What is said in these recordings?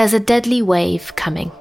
There's a deadly wave coming.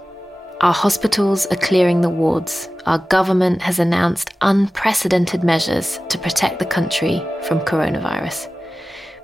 Our hospitals are clearing the wards. Our government has announced unprecedented measures to protect the country from coronavirus.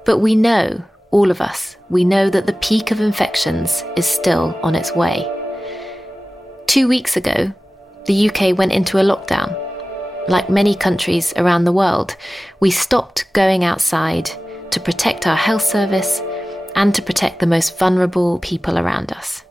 But we know, all of us, we know that the peak of infections is still on its way. Two weeks ago, the UK went into a lockdown. Like many countries around the world, we stopped going outside to protect our health service and to protect the most vulnerable people around us.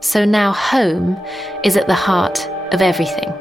So now home is at the heart of everything.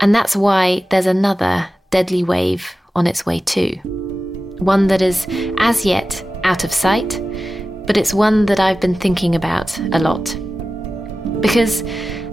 And that's why there's another deadly wave on its way too. One that is as yet out of sight, but it's one that I've been thinking about a lot. Because,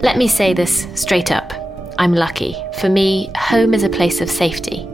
let me say this straight up I'm lucky. For me, home is a place of safety.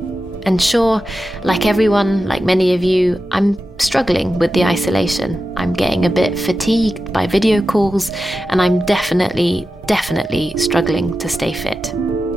And sure, like everyone, like many of you, I'm struggling with the isolation. I'm getting a bit fatigued by video calls, and I'm definitely, definitely struggling to stay fit.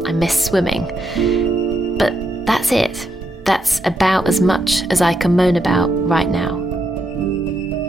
I miss swimming. But that's it. That's about as much as I can moan about right now.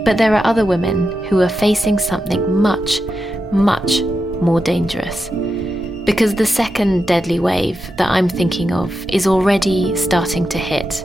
But there are other women who are facing something much, much more dangerous. Because the second deadly wave that I'm thinking of is already starting to hit.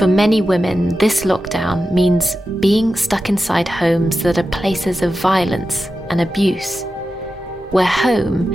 For many women, this lockdown means being stuck inside homes that are places of violence and abuse, where home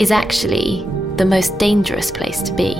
is actually the most dangerous place to be.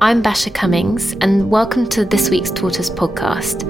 I'm Basia Cummings, and welcome to this week's Tortoise podcast.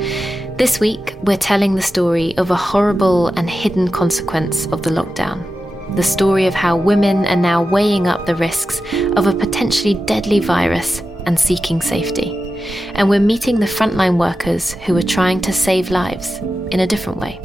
This week, we're telling the story of a horrible and hidden consequence of the lockdown the story of how women are now weighing up the risks of a potentially deadly virus and seeking safety. And we're meeting the frontline workers who are trying to save lives in a different way.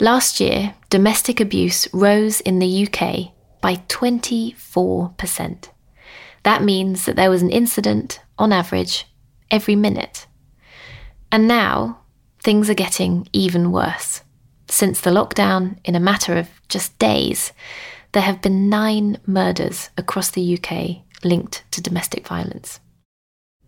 Last year, domestic abuse rose in the UK by 24%. That means that there was an incident, on average, every minute. And now, things are getting even worse. Since the lockdown, in a matter of just days, there have been nine murders across the UK linked to domestic violence.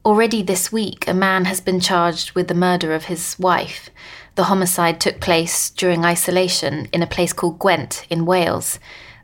Already this week, a man has been charged with the murder of his wife. The homicide took place during isolation in a place called Gwent in Wales.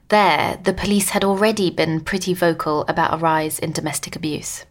There, the police had already been pretty vocal about a rise in domestic abuse.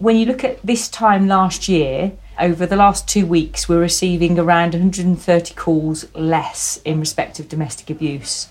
When you look at this time last year, over the last two weeks, we're receiving around 130 calls less in respect of domestic abuse.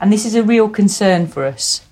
And this is a real concern for us.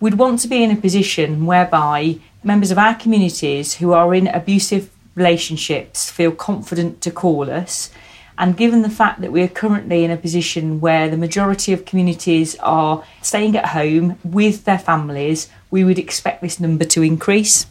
We'd want to be in a position whereby members of our communities who are in abusive relationships feel confident to call us. And given the fact that we're currently in a position where the majority of communities are staying at home with their families, we would expect this number to increase.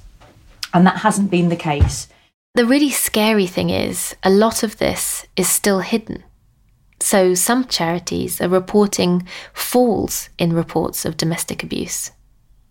And that hasn't been the case. The really scary thing is, a lot of this is still hidden. So, some charities are reporting falls in reports of domestic abuse.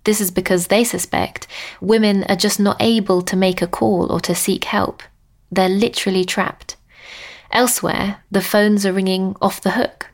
This is because they suspect women are just not able to make a call or to seek help. They're literally trapped. Elsewhere, the phones are ringing off the hook.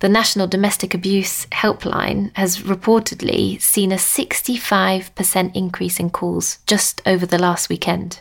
The National Domestic Abuse Helpline has reportedly seen a 65% increase in calls just over the last weekend.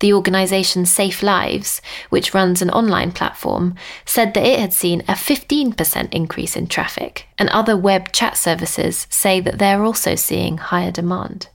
The organisation Safe Lives, which runs an online platform, said that it had seen a 15% increase in traffic, and other web chat services say that they're also seeing higher demand.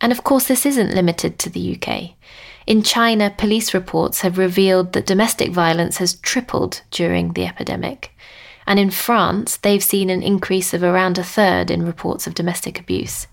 And of course, this isn't limited to the UK. In China, police reports have revealed that domestic violence has tripled during the epidemic. And in France, they've seen an increase of around a third in reports of domestic abuse.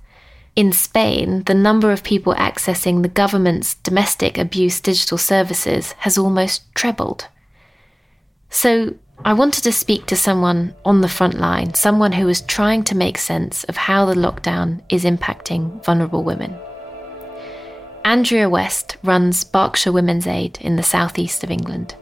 In Spain, the number of people accessing the government's domestic abuse digital services has almost trebled. So, I wanted to speak to someone on the front line, someone who is trying to make sense of how the lockdown is impacting vulnerable women. Andrea West runs Berkshire Women's Aid in the southeast of England.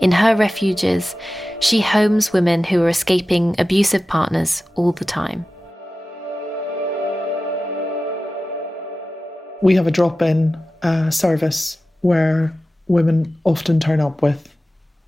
In her refuges, she homes women who are escaping abusive partners all the time. We have a drop in uh, service where women often turn up with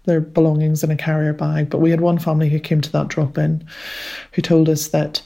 their belongings in a carrier bag. But we had one family who came to that drop in who told us that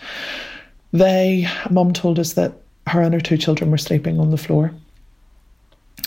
they, mum told us that her and her two children were sleeping on the floor.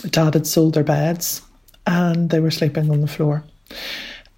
Dad had sold their beds and they were sleeping on the floor.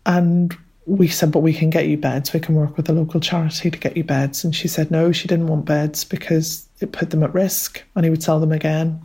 And we said, but we can get you beds. We can work with a local charity to get you beds. And she said, no, she didn't want beds because it put them at risk and he would sell them again.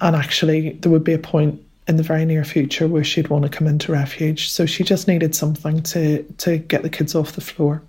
And actually, there would be a point in the very near future where she'd want to come into refuge. So she just needed something to, to get the kids off the floor.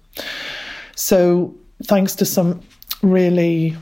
So, thanks to some really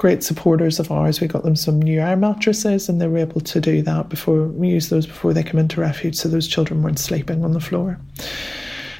great supporters of ours, we got them some new air mattresses and they were able to do that before we use those before they come into refuge so those children weren't sleeping on the floor.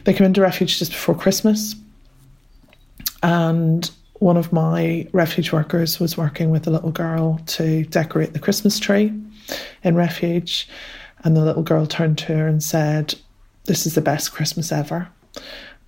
They came into refuge just before Christmas. And one of my refuge workers was working with a little girl to decorate the Christmas tree in refuge. And the little girl turned to her and said, This is the best Christmas ever.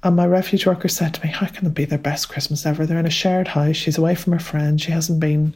And my refuge worker said to me, How can it be their best Christmas ever? They're in a shared house. She's away from her friend. She hasn't been,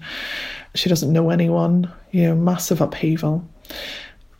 she doesn't know anyone, you know, massive upheaval.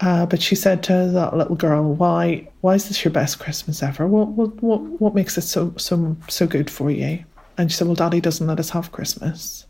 Uh, but she said to that little girl, "Why? Why is this your best Christmas ever? What? What? What? What makes it so so so good for you?" And she said, "Well, Daddy doesn't let us have Christmas,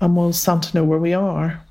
and will Santa know where we are?"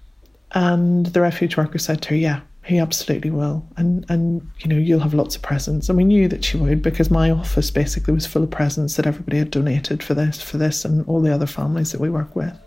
And the refuge worker said to her, "Yeah, he absolutely will, and and you know you'll have lots of presents." And we knew that she would because my office basically was full of presents that everybody had donated for this, for this, and all the other families that we work with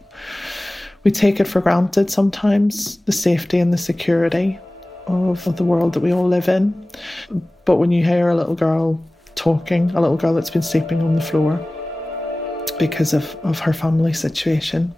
we take it for granted sometimes the safety and the security of, of the world that we all live in. But when you hear a little girl talking, a little girl that's been sleeping on the floor because of, of her family situation,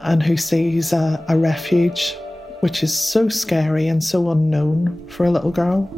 and who sees a, a refuge which is so scary and so unknown for a little girl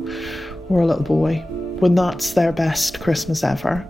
or a little boy, when that's their best Christmas ever,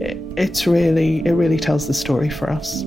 it, it's really, it really tells the story for us.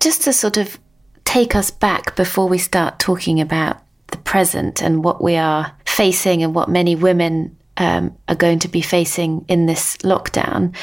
just to sort of take us back before we start talking about the present and what we are facing and what many women um, are going to be facing in this lockdown,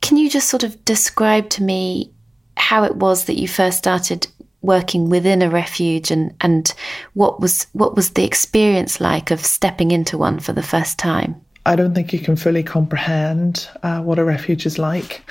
can you just sort of describe to me how it was that you first started working within a refuge and, and what was what was the experience like of stepping into one for the first time? I don't think you can fully comprehend uh, what a refuge is like.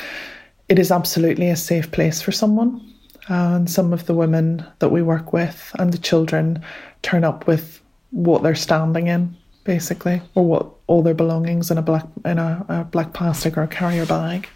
It is absolutely a safe place for someone and some of the women that we work with and the children turn up with what they're standing in basically or what all their belongings in a black in a, a black plastic or a carrier bag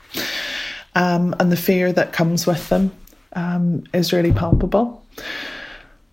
um, and the fear that comes with them um, is really palpable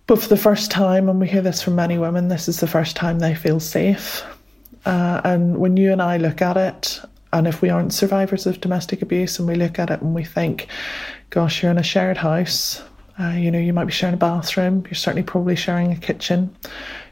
but for the first time and we hear this from many women this is the first time they feel safe uh, and when you and I look at it and if we aren't survivors of domestic abuse and we look at it and we think gosh, you're in a shared house. Uh, you know, you might be sharing a bathroom. You're certainly probably sharing a kitchen.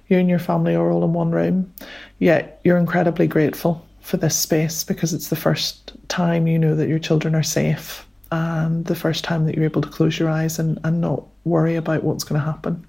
You and your family are all in one room. Yet you're incredibly grateful for this space because it's the first time you know that your children are safe and the first time that you're able to close your eyes and, and not worry about what's going to happen.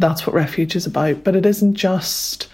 That's what refuge is about. But it isn't just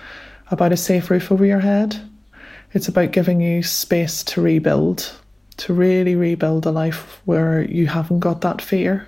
about a safe roof over your head, it's about giving you space to rebuild to really rebuild a life where you haven't got that fear,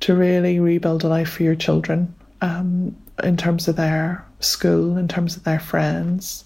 to really rebuild a life for your children. Um, in terms of their school, in terms of their friends,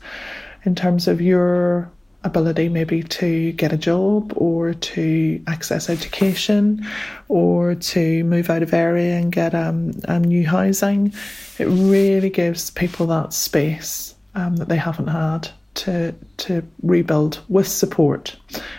in terms of your ability maybe to get a job or to access education or to move out of area and get um, new housing. It really gives people that space um, that they haven't had to to rebuild with support.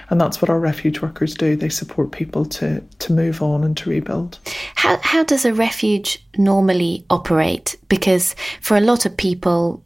And that's what our refuge workers do. They support people to to move on and to rebuild. How how does a refuge normally operate? Because for a lot of people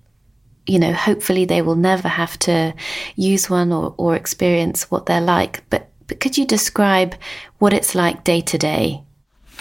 you know, hopefully they will never have to use one or, or experience what they're like. But, but could you describe what it's like day to day?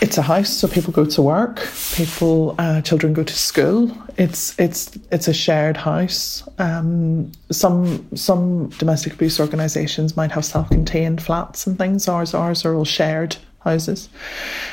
It's a house, so people go to work. People, uh, children go to school. It's it's it's a shared house. Um, some some domestic abuse organisations might have self-contained flats and things. Ours ours are all shared houses.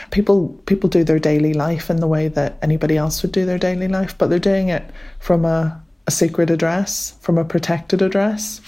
People people do their daily life in the way that anybody else would do their daily life, but they're doing it from a a secret address from a protected address.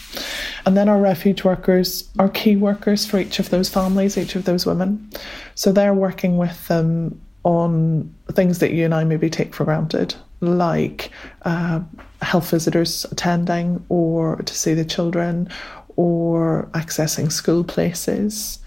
And then our refuge workers are key workers for each of those families, each of those women. So they're working with them on things that you and I maybe take for granted, like uh, health visitors attending or to see the children or accessing school places.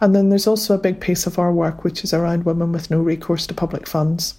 And then there's also a big piece of our work which is around women with no recourse to public funds.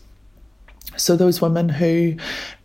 So those women who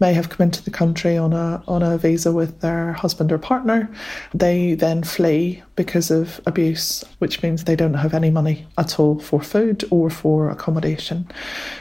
may have come into the country on a on a visa with their husband or partner, they then flee because of abuse, which means they don't have any money at all for food or for accommodation.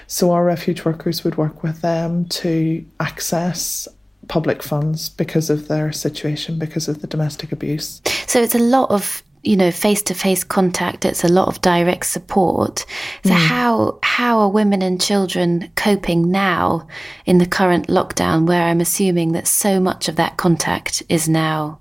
So our refuge workers would work with them to access public funds because of their situation, because of the domestic abuse. So it's a lot of you know face to face contact it's a lot of direct support. So mm. how how are women and children coping now in the current lockdown where i'm assuming that so much of that contact is now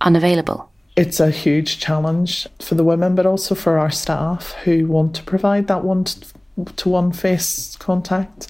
unavailable? It's a huge challenge for the women but also for our staff who want to provide that one to one face contact.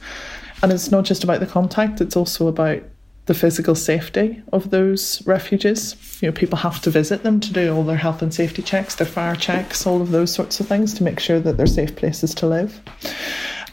And it's not just about the contact it's also about the physical safety of those refuges. You know, people have to visit them to do all their health and safety checks, their fire checks, all of those sorts of things to make sure that they're safe places to live.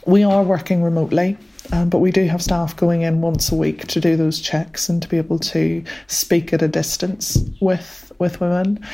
We are working remotely. Um, but we do have staff going in once a week to do those checks and to be able to speak at a distance with with women.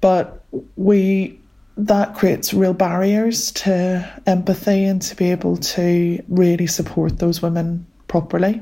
But we that creates real barriers to empathy and to be able to really support those women properly.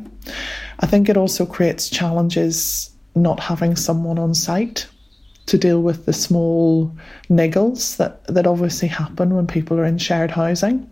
I think it also creates challenges not having someone on site to deal with the small niggles that, that obviously happen when people are in shared housing.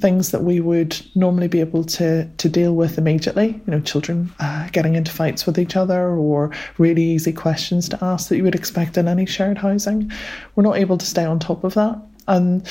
Things that we would normally be able to, to deal with immediately, you know, children uh, getting into fights with each other or really easy questions to ask that you would expect in any shared housing. We're not able to stay on top of that. And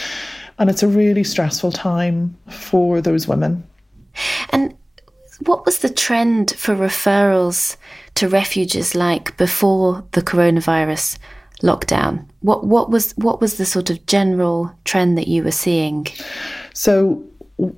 and it's a really stressful time for those women. And what was the trend for referrals to refuges like before the coronavirus lockdown? What what was what was the sort of general trend that you were seeing? So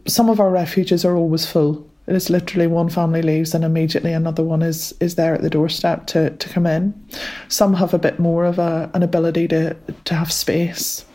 some of our refuges are always full. It is literally one family leaves and immediately another one is is there at the doorstep to, to come in. Some have a bit more of a, an ability to to have space.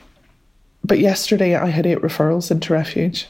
But yesterday I had eight referrals into refuge,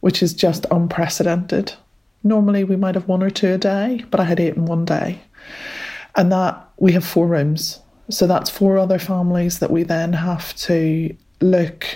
which is just unprecedented. Normally we might have one or two a day, but I had eight in one day. And that we have four rooms. So that's four other families that we then have to look.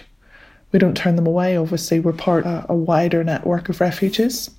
We don't turn them away, obviously. We're part of a wider network of refuges.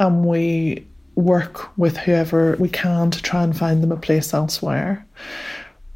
And we work with whoever we can to try and find them a place elsewhere.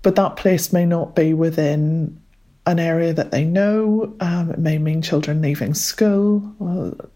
But that place may not be within an area that they know. Um, it may mean children leaving school,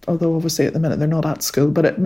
although obviously at the minute they're not at school. But it.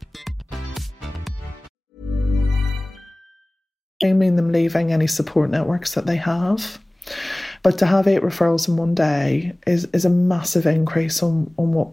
Mean them leaving any support networks that they have. But to have eight referrals in one day is, is a massive increase on, on what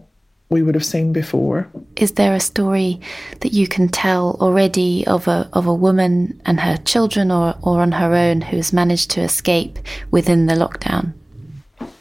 we would have seen before. Is there a story that you can tell already of a of a woman and her children or, or on her own who's managed to escape within the lockdown?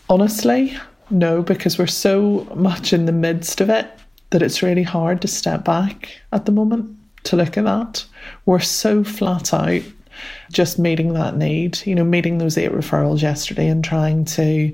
Honestly, no, because we're so much in the midst of it that it's really hard to step back at the moment to look at that. We're so flat out just meeting that need, you know, meeting those eight referrals yesterday and trying to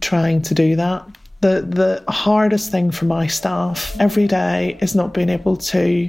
trying to do that. The the hardest thing for my staff every day is not being able to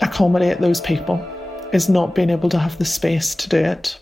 accommodate those people, is not being able to have the space to do it,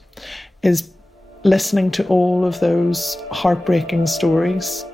is listening to all of those heartbreaking stories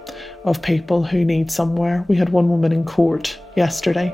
of people who need somewhere. We had one woman in court yesterday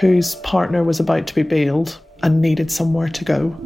whose partner was about to be bailed and needed somewhere to go.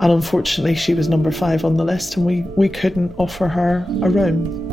And unfortunately, she was number five on the list, and we, we couldn't offer her a room.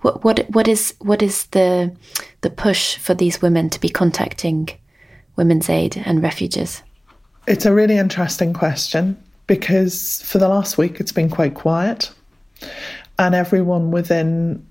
What what what is what is the the push for these women to be contacting Women's Aid and refuges? It's a really interesting question because for the last week it's been quite quiet, and everyone within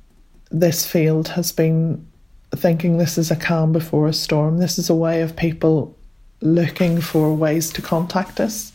this field has been thinking this is a calm before a storm. This is a way of people looking for ways to contact us.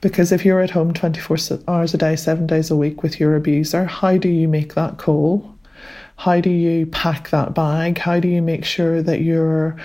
Because if you're at home 24 hours a day, seven days a week with your abuser, how do you make that call? How do you pack that bag? How do you make sure that your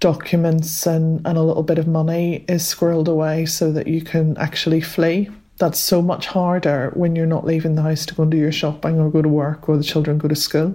documents and, and a little bit of money is squirreled away so that you can actually flee? That's so much harder when you're not leaving the house to go and do your shopping or go to work or the children go to school.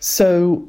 So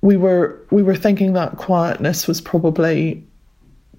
we were we were thinking that quietness was probably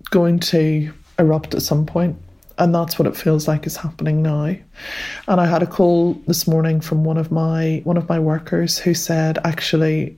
going to erupt at some point and that's what it feels like is happening now and i had a call this morning from one of my one of my workers who said actually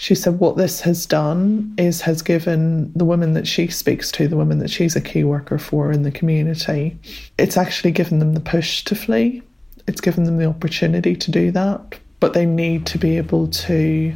she said what this has done is has given the women that she speaks to the women that she's a key worker for in the community it's actually given them the push to flee it's given them the opportunity to do that but they need to be able to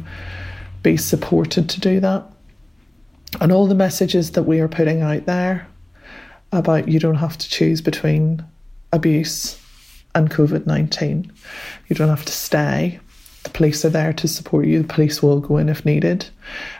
be supported to do that. And all the messages that we are putting out there about you don't have to choose between abuse and COVID 19, you don't have to stay. The police are there to support you, the police will go in if needed.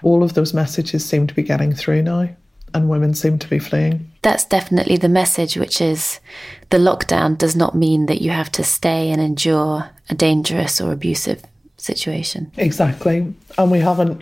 All of those messages seem to be getting through now, and women seem to be fleeing. That's definitely the message, which is the lockdown does not mean that you have to stay and endure a dangerous or abusive situation. Exactly. And we haven't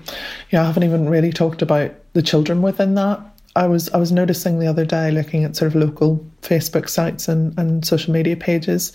you know, I haven't even really talked about the children within that. I was I was noticing the other day looking at sort of local Facebook sites and, and social media pages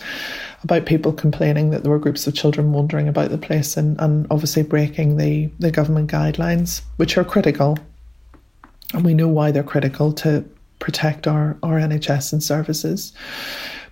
about people complaining that there were groups of children wandering about the place and, and obviously breaking the, the government guidelines, which are critical. And we know why they're critical to protect our, our NHS and services.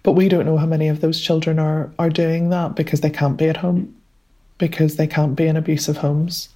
But we don't know how many of those children are, are doing that because they can't be at home, because they can't be in abusive homes.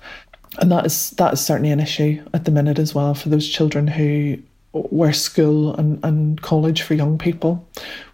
And that is that is certainly an issue at the minute as well for those children who where school and, and college for young people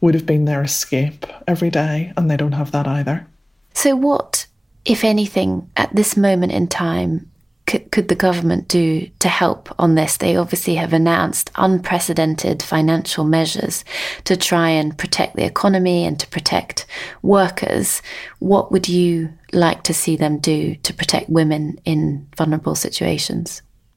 would have been their escape every day and they don't have that either. So what, if anything, at this moment in time could, could the government do to help on this? They obviously have announced unprecedented financial measures to try and protect the economy and to protect workers. What would you like to see them do to protect women in vulnerable situations?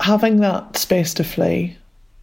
Having that space to flee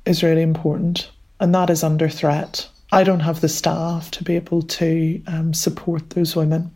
is really important, and that is under threat. I don't have the staff to be able to um, support those women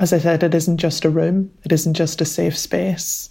as I said, it isn't just a room, it isn't just a safe space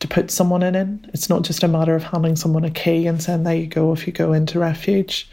to put someone in. It's not just a matter of handing someone a key and saying, there you go, if you go into refuge.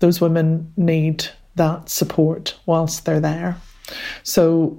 Those women need that support whilst they're there. So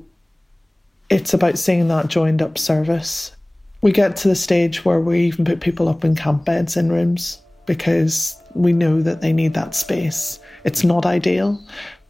it's about seeing that joined up service. We get to the stage where we even put people up in camp beds in rooms because we know that they need that space. It's not ideal,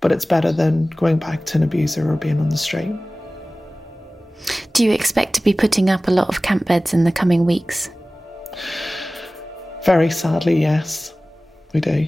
but it's better than going back to an abuser or being on the street. Do you expect to be putting up a lot of camp beds in the coming weeks? Very sadly, yes, we do.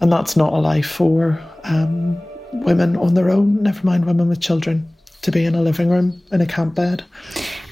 And that's not a life for um, women on their own, never mind women with children, to be in a living room in a camp bed.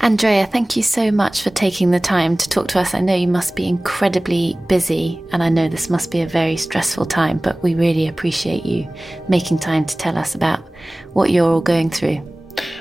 Andrea, thank you so much for taking the time to talk to us. I know you must be incredibly busy, and I know this must be a very stressful time, but we really appreciate you making time to tell us about what you're all going through.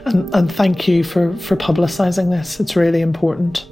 And, and thank you for, for publicising this. It's really important.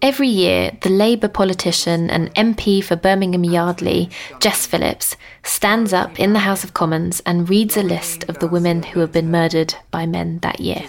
Every year, the Labour politician and MP for Birmingham Yardley, Jess Phillips, stands up in the House of Commons and reads a list of the women who have been murdered by men that year.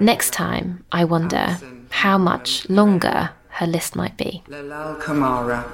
Next time, I wonder how much longer her list might be. Lalal Kamara,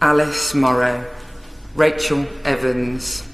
Alice Morrow, Rachel Evans,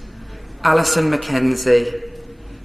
Alison Mackenzie,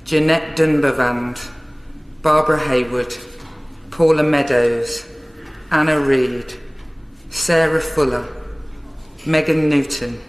Jeanette Dunbavand, Barbara Hayward, Paula Meadows, Anna Reid, Sarah Fuller, Megan Newton,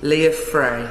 Leah Frey,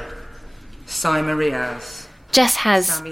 Simon Riaz, Jess has,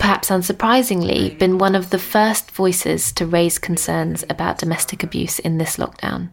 perhaps unsurprisingly, been one of the first voices to raise concerns about domestic abuse in this lockdown.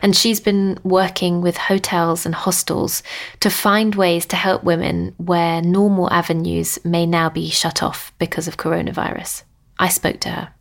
And she's been working with hotels and hostels to find ways to help women where normal avenues may now be shut off because of coronavirus. I spoke to her.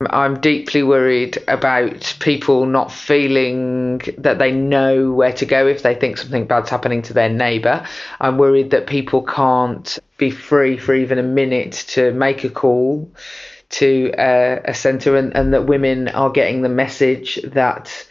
I'm deeply worried about people not feeling that they know where to go if they think something bad's happening to their neighbour. I'm worried that people can't be free for even a minute to make a call to uh, a centre and, and that women are getting the message that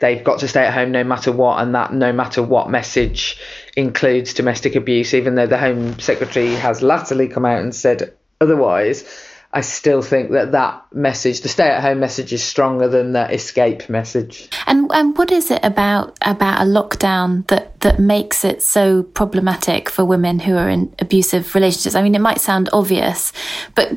they've got to stay at home no matter what, and that no matter what message includes domestic abuse, even though the Home Secretary has latterly come out and said otherwise. I still think that that message, the stay-at-home message, is stronger than the escape message. And and what is it about about a lockdown that that makes it so problematic for women who are in abusive relationships? I mean, it might sound obvious, but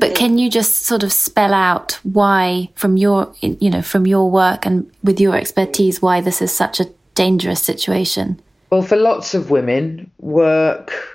but can you just sort of spell out why, from your you know from your work and with your expertise, why this is such a dangerous situation? Well, for lots of women, work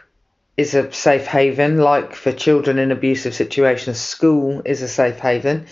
is a safe haven, like for children in abusive situations, school is a safe haven.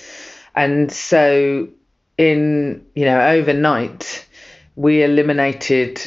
And so, in, you know, overnight, we eliminated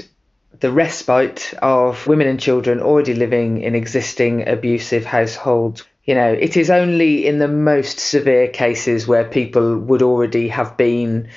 the respite of women and children already living in existing abusive households. You know, it is only in the most severe cases where people would already have been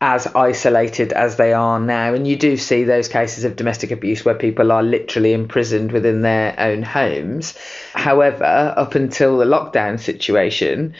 as isolated as they are now. And you do see those cases of domestic abuse where people are literally imprisoned within their own homes. However, up until the lockdown situation,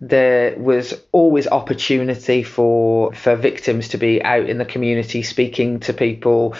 there was always opportunity for for victims to be out in the community speaking to people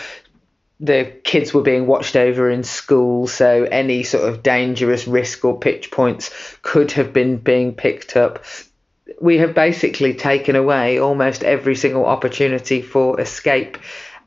the kids were being watched over in school so any sort of dangerous risk or pitch points could have been being picked up we have basically taken away almost every single opportunity for escape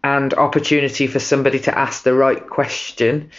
and opportunity for somebody to ask the right question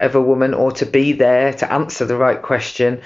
of a woman or to be there to answer the right question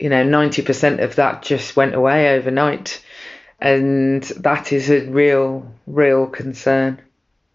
you know, 90% of that just went away overnight. And that is a real, real concern.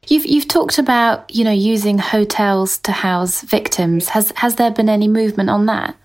You've you've talked about you know using hotels to house victims. Has has there been any movement on that?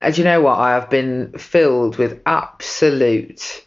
And you know what? I have been filled with absolute,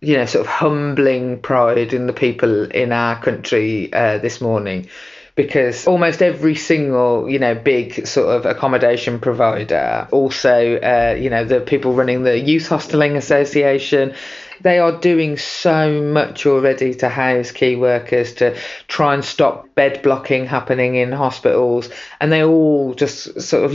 you know, sort of humbling pride in the people in our country uh, this morning because almost every single you know big sort of accommodation provider also uh, you know the people running the youth hosteling association they are doing so much already to house key workers to try and stop bed blocking happening in hospitals. And they all just sort of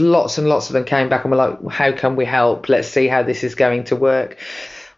lots and lots of them came back and were like how can we help? Let's see how this is going to work.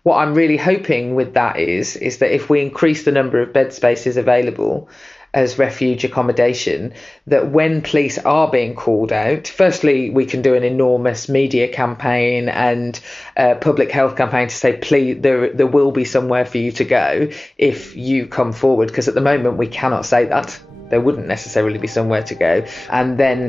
What I'm really hoping with that is is that if we increase the number of bed spaces available as refuge accommodation that when police are being called out, firstly, we can do an enormous media campaign and a public health campaign to say, please, there, there will be somewhere for you to go if you come forward. Because at the moment, we cannot say that there wouldn't necessarily be somewhere to go. And then,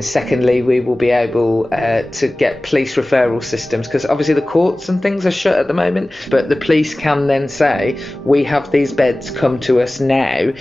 secondly, we will be able uh, to get police referral systems because obviously the courts and things are shut at the moment, but the police can then say, We have these beds, come to us now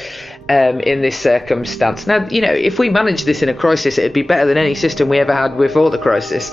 um, in this circumstance. Now, you know, if we manage this in a crisis, it'd be better than any system we ever had before the crisis.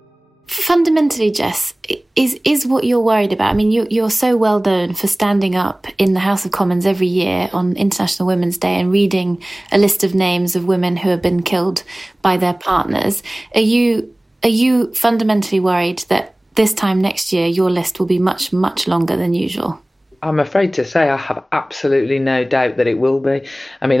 Fundamentally, Jess, is is what you're worried about? I mean, you, you're so well known for standing up in the House of Commons every year on International Women's Day and reading a list of names of women who have been killed by their partners. Are you are you fundamentally worried that this time next year your list will be much much longer than usual? I'm afraid to say I have absolutely no doubt that it will be. I mean,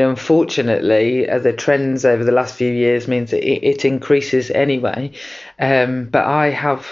unfortunately, uh, the trends over the last few years means that it, it increases anyway. Um, but I have,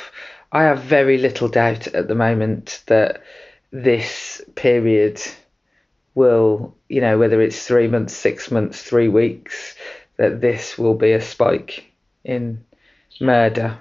I have very little doubt at the moment that this period will, you know, whether it's three months, six months, three weeks, that this will be a spike in murder.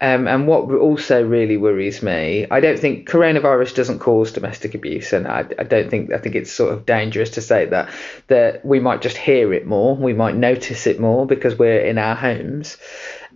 Um, and what also really worries me, I don't think coronavirus doesn't cause domestic abuse, and I, I, don't think I think it's sort of dangerous to say that that we might just hear it more, we might notice it more because we're in our homes.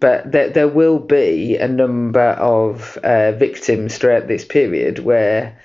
But there, there will be a number of uh, victims throughout this period where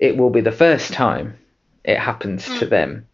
it will be the first time it happens mm. to them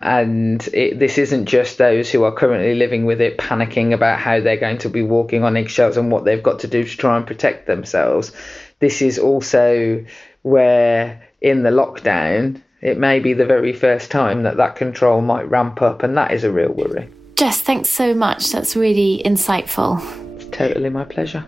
and it, this isn't just those who are currently living with it panicking about how they're going to be walking on eggshells and what they've got to do to try and protect themselves. This is also where in the lockdown it may be the very first time that that control might ramp up, and that is a real worry. Jess, thanks so much. That's really insightful. It's totally my pleasure.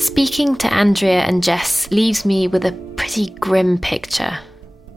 Speaking to Andrea and Jess leaves me with a pretty grim picture.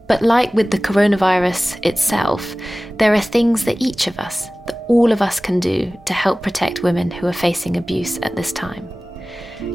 But like with the coronavirus itself, there are things that each of us, that all of us can do to help protect women who are facing abuse at this time.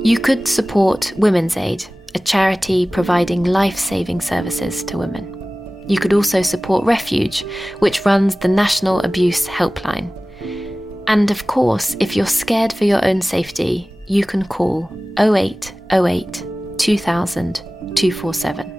You could support Women's Aid, a charity providing life saving services to women. You could also support Refuge, which runs the National Abuse Helpline. And of course, if you're scared for your own safety, you can call 0808 2000 247.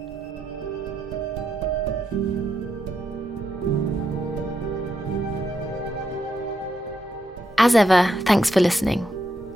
As ever, thanks for listening.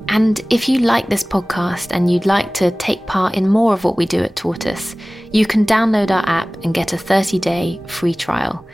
And if you like this podcast and you'd like to take part in more of what we do at Tortoise, you can download our app and get a 30 day free trial.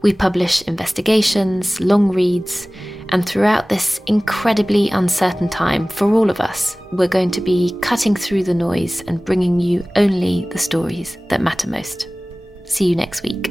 We publish investigations, long reads, and throughout this incredibly uncertain time for all of us, we're going to be cutting through the noise and bringing you only the stories that matter most. See you next week.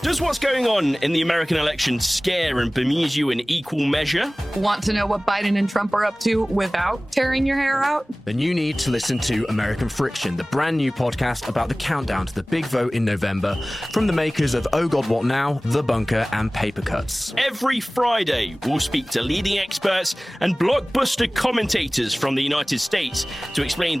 Does what's going on in the American election scare and bemuse you in equal measure? Want to know what Biden and Trump are up to without tearing your hair out? Then you need to listen to American Friction, the brand new podcast about the countdown to the big vote in November from the makers of Oh God What Now, The Bunker, and Paper Cuts. Every Friday, we'll speak to leading experts and blockbuster commentators from the United States to explain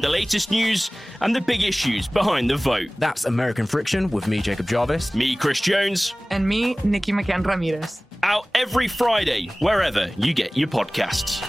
the latest news and the big issues behind the vote. That's American Friction with me, Jacob Jarvis. Me, Chris Jones. And me, Nikki McCann Ramirez. Out every Friday, wherever you get your podcasts.